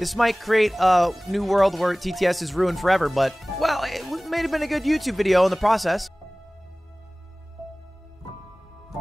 This might create a new world where TTS is ruined forever, but, well, it may have been a good YouTube video in the process.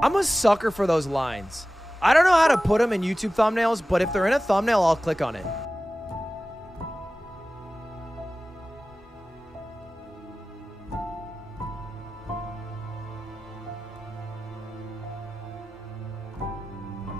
I'm a sucker for those lines. I don't know how to put them in YouTube thumbnails, but if they're in a thumbnail, I'll click on it.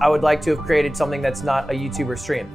I would like to have created something that's not a YouTuber stream.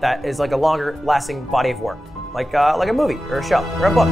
That is like a longer lasting body of work. Like, uh, like a movie or a show or a book.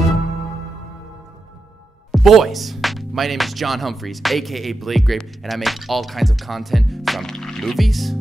Boys, my name is John Humphreys, aka Blade Grape, and I make all kinds of content from movies,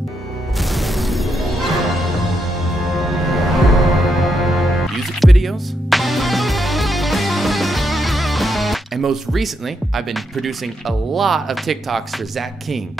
music videos, and most recently, I've been producing a lot of TikToks for Zach King.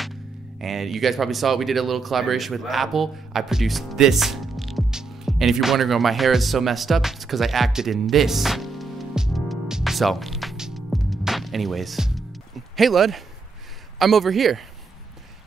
And you guys probably saw it. We did a little collaboration with Apple. I produced this. And if you're wondering why my hair is so messed up, it's because I acted in this. So, anyways. Hey, Lud. I'm over here.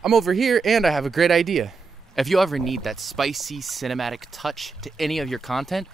I'm over here, and I have a great idea. If you ever need that spicy cinematic touch to any of your content,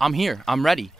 I'm here. I'm ready.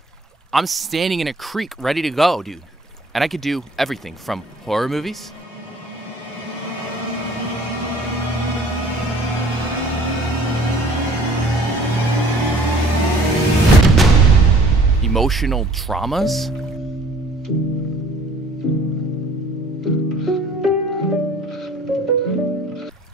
I'm standing in a creek ready to go, dude. And I could do everything from horror movies emotional traumas?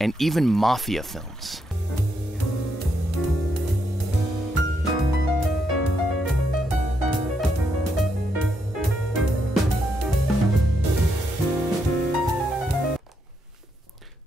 And even mafia films.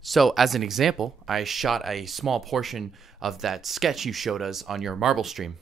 So, as an example, I shot a small portion of that sketch you showed us on your marble stream.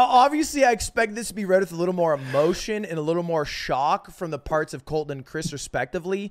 Obviously, I expect this to be read with a little more emotion and a little more shock from the parts of Colton and Chris, respectively.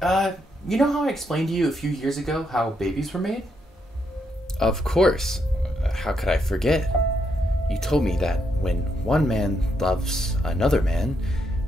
Uh, you know how I explained to you a few years ago how babies were made? Of course. How could I forget? You told me that when one man loves another man,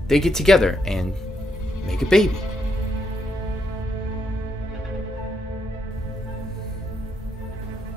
they get together and make a baby.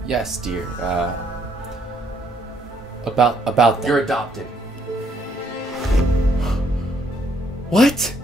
Yes, dear. Uh, about about that. You're adopted. What?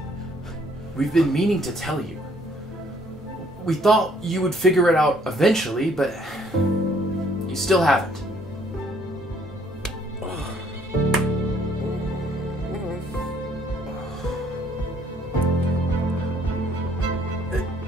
We've been meaning to tell you. We thought you would figure it out eventually, but you still haven't.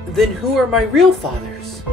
Then who are my real fathers?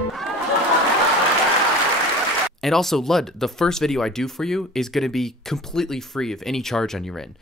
And also, Lud, the first video I do for you is going to be completely free of any charge on your end.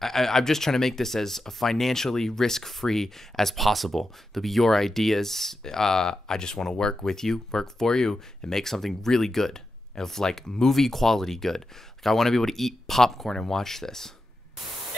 I, am just trying to make this as financially risk free as possible. They'll be your ideas. Uh, I just want to work with you, work for you, and make something really good, of like movie quality good. Like I want to be able to eat popcorn and watch this.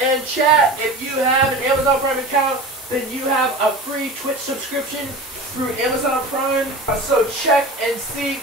And chat, if you have an Amazon Prime account, then you have a free Twitch subscription through Amazon Prime. So check and see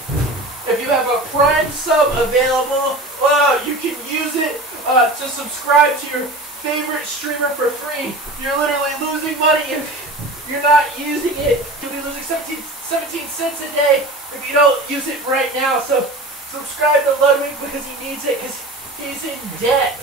if you have a Prime sub available, well, you can use it uh, to subscribe to your favorite streamer for free. You're literally losing money if you're not using it. You'll be losing 17, 17 cents a day if you don't use it right now. So subscribe to Ludwig because he needs it because he's in debt.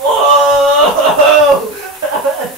Whoa!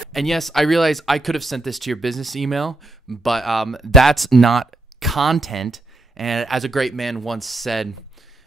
and yes, I realize I could have sent this to your business email, but um, that's not content and as a great man once said,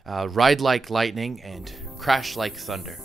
uh, ride like lightning and crash like thunder.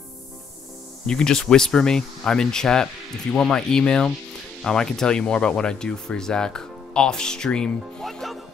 You can just whisper me. I'm in chat. If you want my email, um, I can tell you more about what I do for Zach off stream.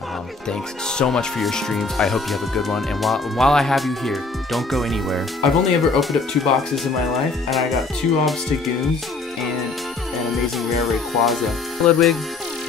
Um, thanks so much for your streams. I hope you have a good one. And while while I have you here, don't go anywhere. I've only ever opened up two boxes in my life, and I got two Obstagoons and an amazing rare Rayquaza. Ludwig,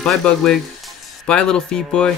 bye Bugwig, bye little feet boy.